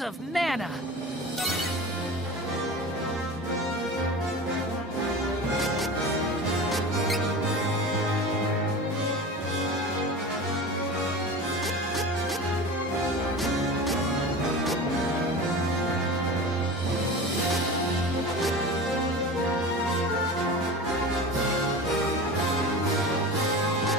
Of Mana.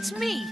That's me.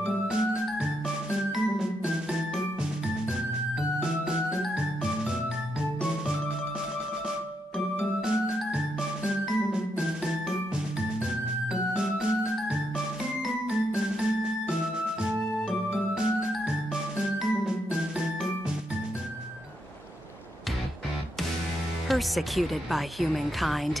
Persecuted by humankind,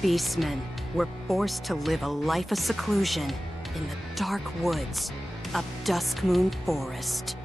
beastmen were forced to live a life of seclusion in the dark woods of Duskmoon Forest.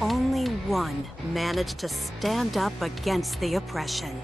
Only one managed to stand up against the oppression.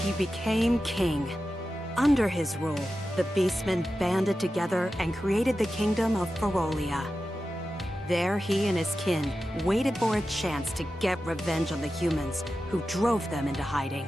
He became king. Under his rule, the Beastmen banded together and created the kingdom of Ferolia. There, he and his kin waited for a chance to get revenge on the humans who drove them into hiding.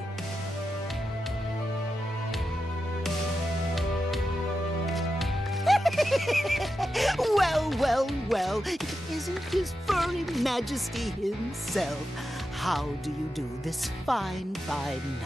well, well, well, it isn't his furry majesty himself. How do you do this fine, fine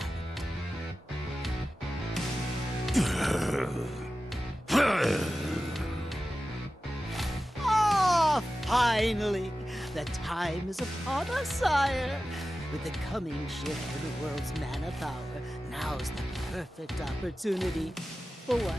night? finally! The time is upon us, sire. With the coming shift to the world's mana power, now's the perfect opportunity. For what?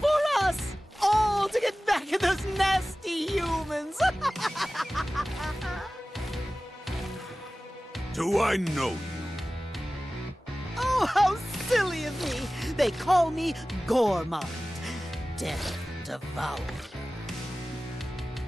For us all to get back at those nasty humans. Do I know you? oh, how silly of me. They call me Goremand, Death Devourer.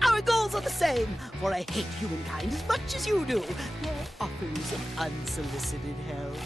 Our goals are the same, for I hate humankind as much as you do. Your offers of unsolicited help.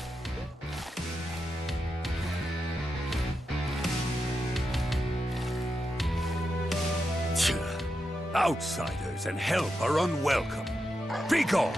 Outsiders and help are unwelcome. Be gone!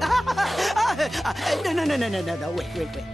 no, no, no, no, no, no, no, wait, wait, wait.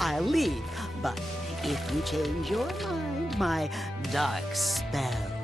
I'll leave, but if you change your mind, my dark spells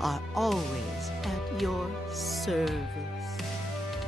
are always at your service.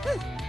Hmm.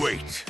Wait.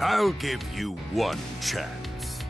I'll give you one chance.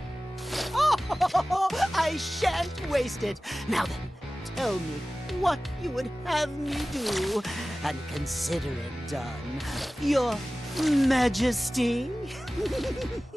Oh, I shan't waste it. Now then, tell me what you would have me do, and consider it done, Your Majesty.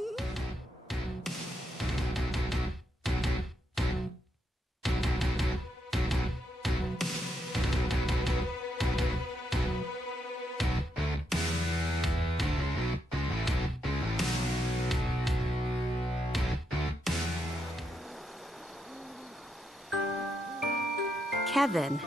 Kevin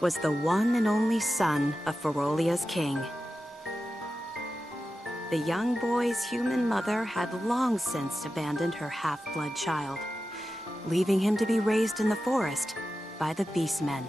was the one and only son of Ferolia's king. The young boy's human mother had long since abandoned her half-blood child, leaving him to be raised in the forest by the Beastmen.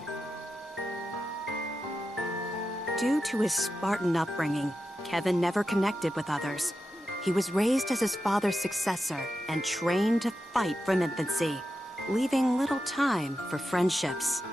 Due to his Spartan upbringing, Kevin never connected with others. He was raised as his father's successor and trained to fight from infancy, leaving little time for friendships.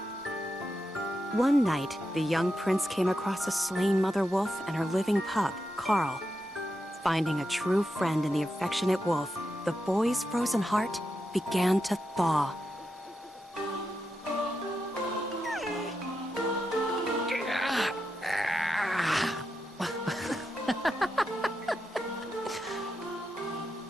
One night, the young prince came across a slain mother wolf and her living pup, Karl. Finding a true friend in the affectionate wolf, the boy's frozen heart began to thaw.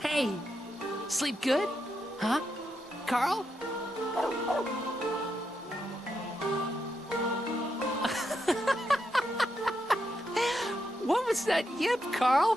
Hey, sleep good? Huh? Karl? That yip, Karl?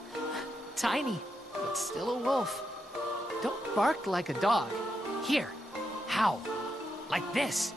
Tiny, but still a wolf. Don't bark like a dog. Here, howl. Like this.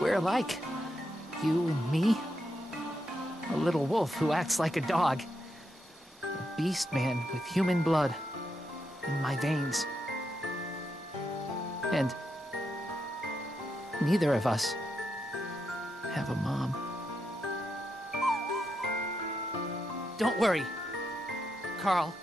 We're alike. You and me. A little wolf who acts like a dog. A beast man with human blood in my veins. And neither of us have a mom. Don't worry, Karl.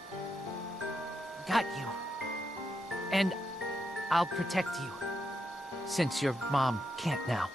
Got you. And I'll protect you, since your mom can't now.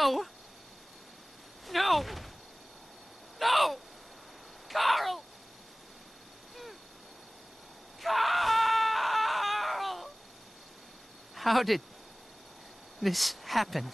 No. No. No. Karl. Karl. How did this happen?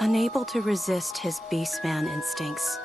Unable to resist his beastman instincts,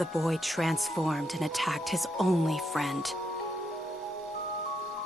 the boy transformed and attacked his only friend.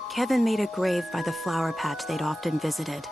Kevin made a grave by the flower patch they'd often visited.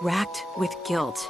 Racked with guilt,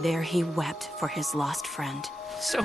there he wept for his lost friend. So.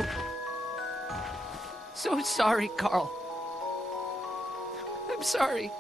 So sorry, Karl. I'm sorry.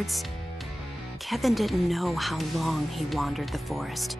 Afterwards, Kevin didn't know how long he wandered the forest.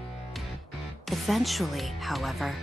Eventually, however,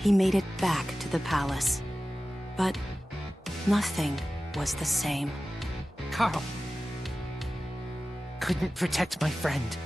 he made it back to the palace. But nothing was the same. Karl. Couldn't protect my friend.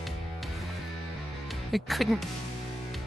I couldn't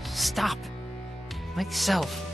stop myself.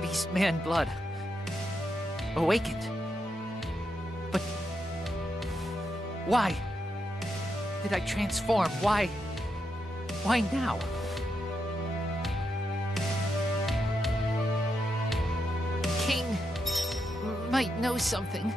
Beastman blood. Awakened. Why did I transform? Why? Why now? King might know something.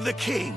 Of the king,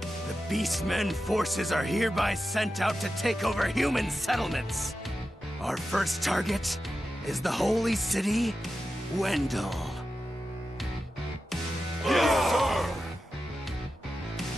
the Beastmen forces are hereby sent out to take over human settlements. Our first target is the holy city, Wendel.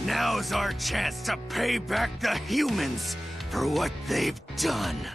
Now's our chance to pay back the humans for what they've done.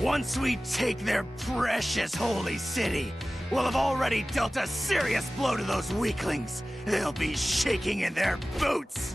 Once we take their precious holy city, we'll have already dealt a serious blow to those weaklings. They'll be shaking in their boots.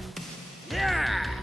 Yeah!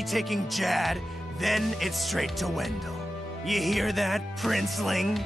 Be taking Jad, then it's straight to Wendel. You hear that, Princeling?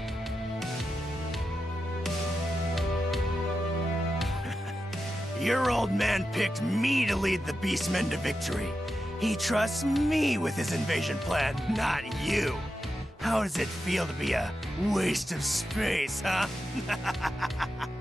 Your old man picked me to lead the Beastmen to victory. He trusts me with his invasion plan, not you. How does it feel to be a waste of space, huh?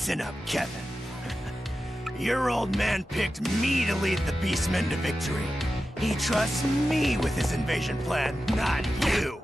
Listen up, Kevin. Your old man picked me to lead the Beastmen to victory. He trusts me with his invasion plan, not you.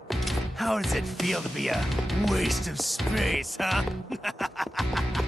How does it feel to be a waste of space, huh?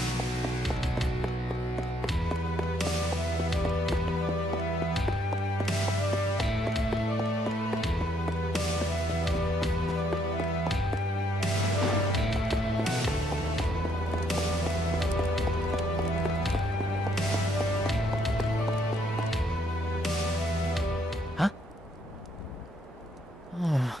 Oh,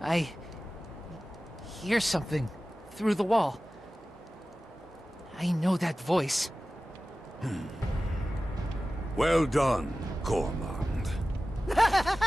i hear something through the wall. I know that voice. Hmm. Well done, Goremand.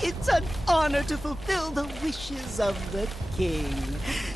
It's an honor to fulfill the wishes of the king.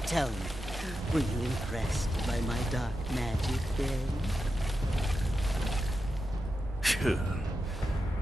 Tell me, were you impressed by my dark magic then?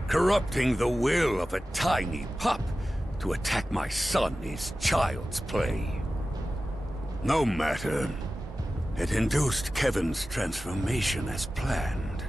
Corrupting the will of a tiny pup to attack my son is child's play. No matter. It induced Kevin's transformation as planned.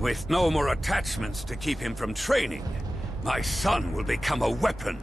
With no more attachments to keep him from training, my son will become a weapon.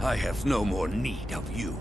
I have no more need of you.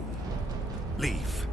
Leave.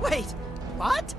Wait, what?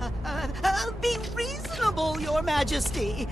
Uh, uh, uh, be reasonable, your majesty.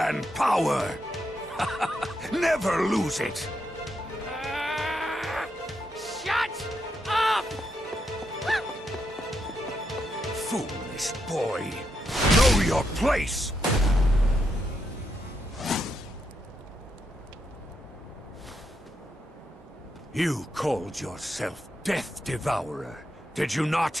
Devourer, did you not?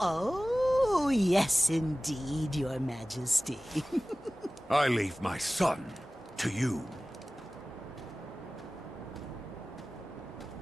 Oh, yes, indeed, your majesty. I leave my son to you.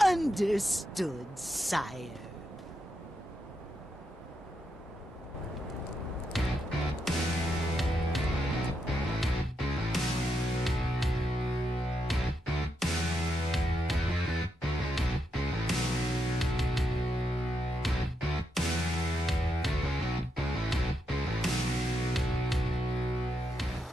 Understood, sire.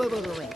Wait, wait, wait.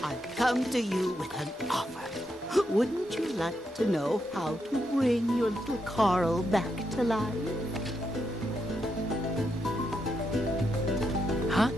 I've come to you with an offer. Wouldn't you like to know how to bring your little Karl back to life? Huh?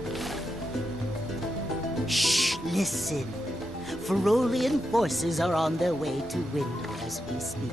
Shh, listen. Ferolian forces are on their way to Wendel as we speak.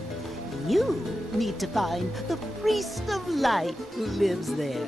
You need to find the Priest of Light who lives there.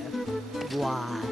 Why?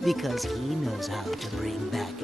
Because he knows how to bring back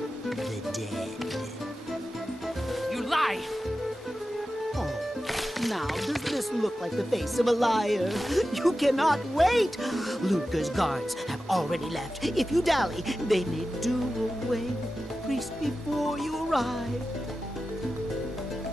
like the face of a liar? You cannot wait! Ludger's guards have already left. If you dally, they may do away with the priest before you arrive.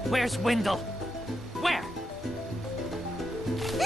Where's Wendel? Where?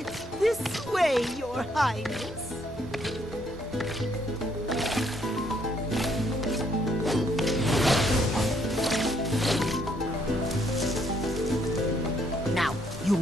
it's this way, your highness.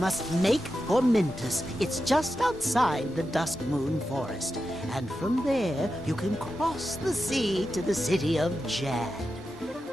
Must make for Mintos. It's just outside the Dusk Moon Forest. And from there, you can cross the sea to the city of Jadd.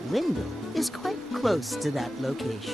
Wendel is quite close to that location.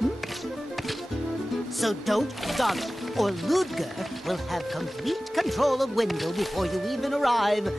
Hmm? So don't dawdle, or Ludger will have complete control of Wendel before you even arrive.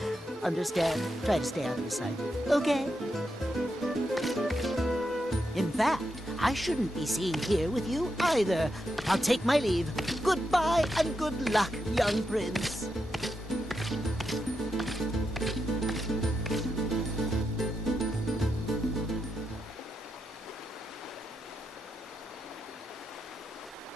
Understand? Try to stay out of sight, okay? In fact, I shouldn't be seen here with you either. I'll take my leave. Goodbye and good luck, young prince.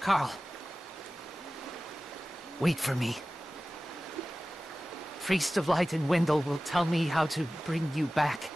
Karl. Wait for me. Priest of Light and Wendel will tell me how to bring you back.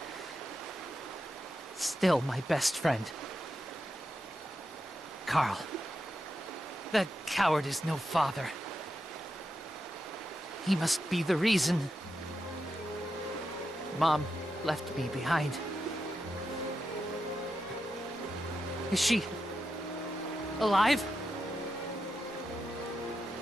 Still my best friend. Karl. That coward is no father. He must be the reason. Mom left me behind. Is she alive?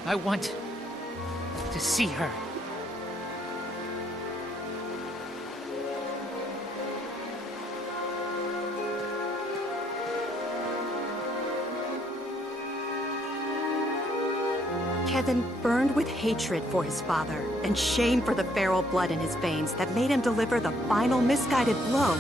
I want to see her. Kevin burned with hatred for his father and shame for the feral blood in his veins that made him deliver the final misguided blow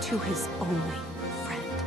to his only friend.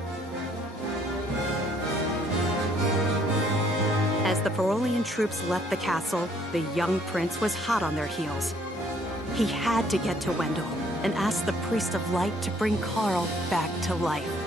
As the Ferolian troops left the castle, the young prince was hot on their heels. He had to get to Wendel and ask the Priest of Light to bring Karl back to life.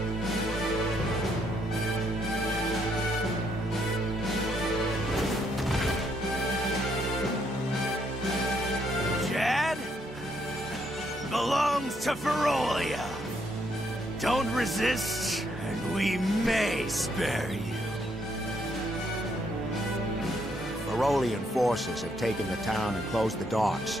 Have taken the town and closed the docks.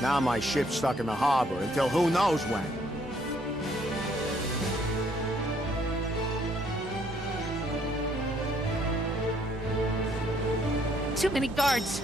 Now my ship's stuck in the harbor until who knows when. Too many guards.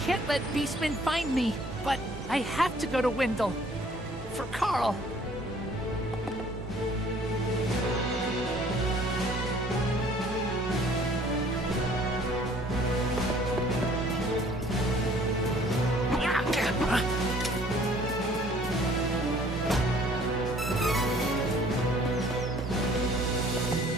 Can't let Beastmen find me, but I have to go to Wendel. For Karl.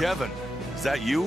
Kevin, is that you?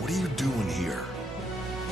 What are you doing here?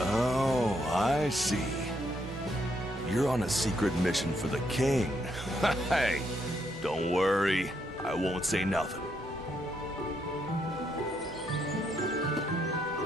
Oh, I see. You're on a secret mission for the king. hey, don't worry. I won't say nothing.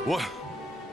What?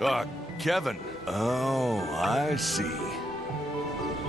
Uh, Kevin. Oh, I see.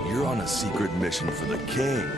You're on a secret mission for the king.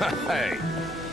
hey,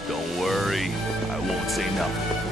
don't worry. I won't say nothing.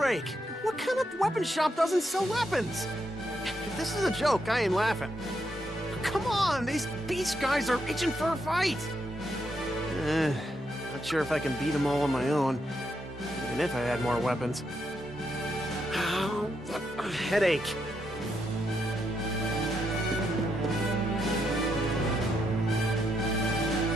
Break. What kind of weapon shop doesn't sell weapons? If this is a joke, I ain't laughing. Come on, these beast guys are itching for a fight. Eh, not sure if I can beat them all on my own, even if I had more weapons. Oh, headache.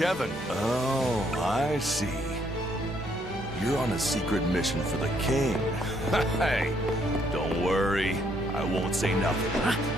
Kevin. Oh, I see. You're on a secret mission for the king. hey, don't worry. I won't say nothing.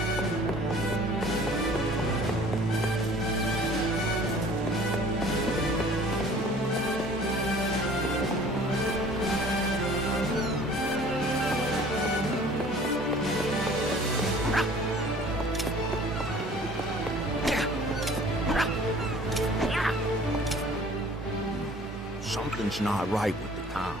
Not right with the town.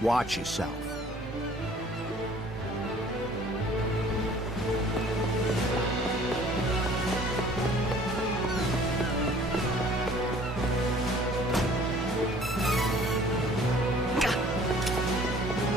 Watch yourself.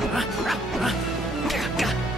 Who's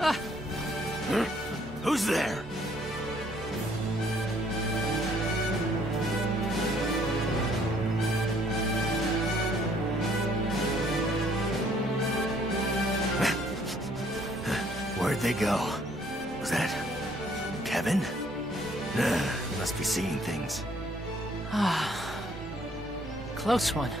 Close one.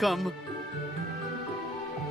Welcome.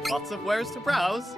Lots of wares to browse.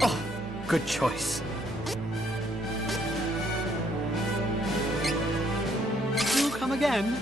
Oh, good choice. Again.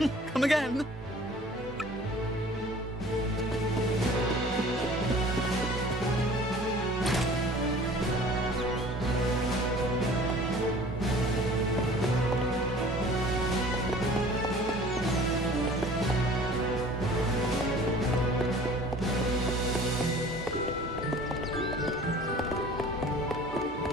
come again.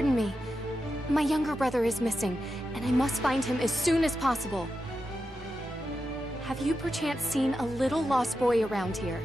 Pardon me. My younger brother is missing, and I must find him as soon as possible. Have you perchance seen a little lost boy around here?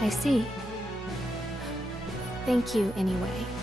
I see. Thank you, anyway.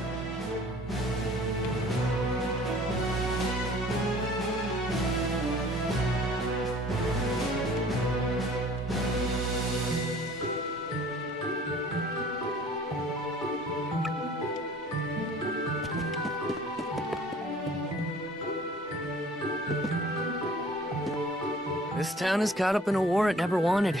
This town is caught up in a war it never wanted.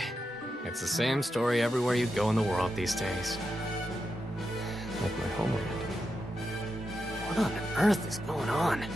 It's the same story everywhere you go in the world these days. Like my homeland. What on earth is going on?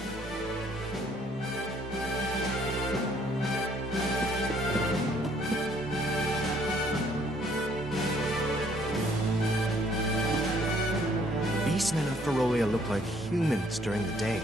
Beastmen of Ferolia look like humans during the day,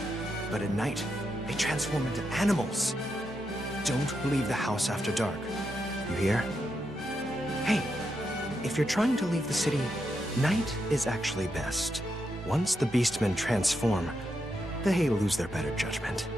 but at night, they transform into animals. Don't leave the house after dark. You hear? Hey, if you're trying to leave the city, night is actually best. Once the beastmen transform, they lose their better judgment.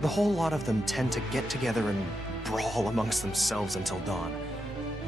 The whole lot of them tend to get together and brawl amongst themselves until dawn.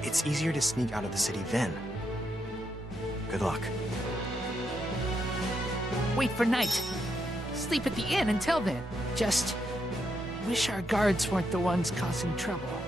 It's easier to sneak out of the city then. Good luck. Wait for night. sleep at the inn until then. Just wish our guards weren't the ones causing trouble.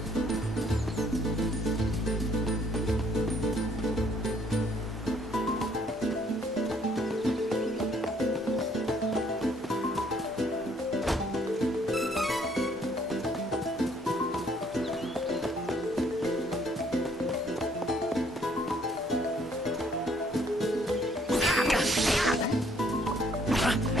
Ah!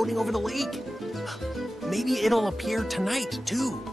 Floating over the lake. Maybe it'll appear tonight, too.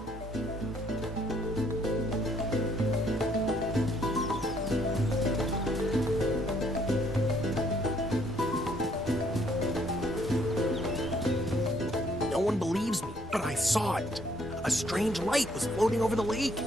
No one believes me, but I saw it. A strange light was floating over the lake.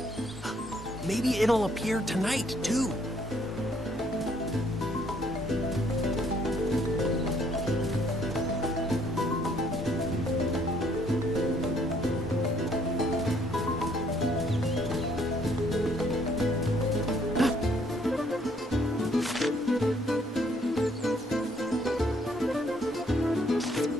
Maybe it'll appear tonight, too.